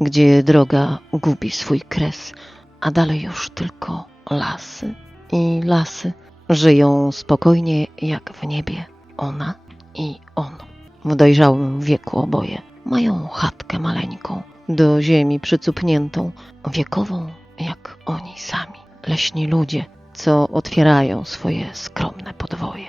gdzie droga gubi swój kres, a dalej już tylko lasy i lasy żyją spokojnie jak w niebie. Ona i on. W dojrzałym wieku oboje mają chatkę maleńką, do ziemi przycupniętą, wiekową jak oni sami. Leśni ludzie, co otwierają swoje skromne podwoje.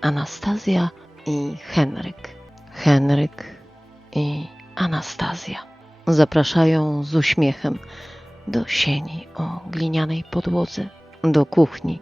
Anastazja i Henryk. Henryk i Anastazja. Zapraszają z uśmiechem do sieni o glinianej podłodze, do kuchni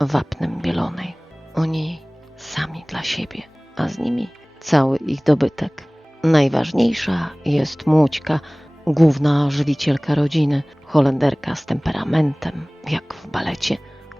wapnem bielonej. Oni sami dla siebie, a z nimi cały ich dobytek. Najważniejsza jest Mućka, główna żywicielka rodziny, Holenderka z temperamentem, jak w balecie.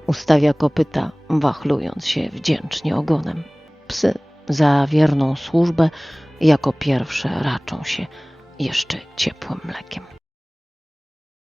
Ustawia kopyta, wachlując się wdzięcznie ogonem. Psy za wierną służbę jako pierwsze raczą się jeszcze ciepłym mlekiem.